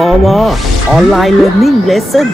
พอว online learning lesson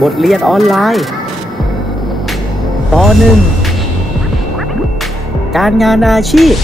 บทเรียนออนไลน์ตอนหนึ่งการงานอาชีพ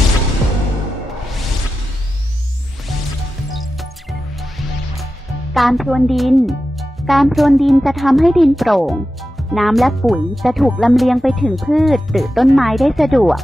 การพรวนดิน การพรวนดินจะทำให้ดินโปร่ง น้ำและปุ๋ยจะถูกลำเลียงไปถึงพืชหรือต้นไม้ได้สะดวก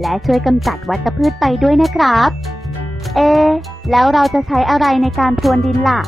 และช่วยกำจัดวัชพืชไปด้วยนะครับ เอ แล้วเราจะใช้อะไรในการพรวนดินล่ะ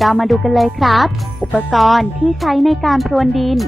เรามาดูกันเลยครับ อุปกรณ์ที่ใช้ในการพรวนดิน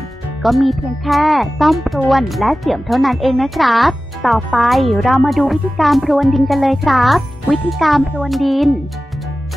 ก็มีเพียงแค่ซ่อมพรวนและเสียมเท่านั้นเองนะครับ ต่อไปเรามาดูวิธีการพรวนดินกันเลยครับ วิธีการพรวนดิน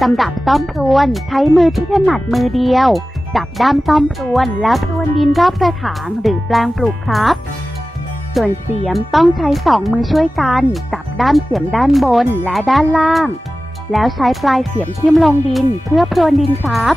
สำหรับซ่อมพรวนใช้มือที่ถนัดมือเดียว จับด้ามซ่อมพรวนแล้วพรวนดินรอบกระถางหรือแปลงปลูกครับ ส่วนเสียมต้องใช้สองมือช่วยกัน จับด้ามเสียมด้านบนและด้านล่าง แล้วใช้ปลายเสียมทิ่มลงดินเพื่อพรวนดินครับ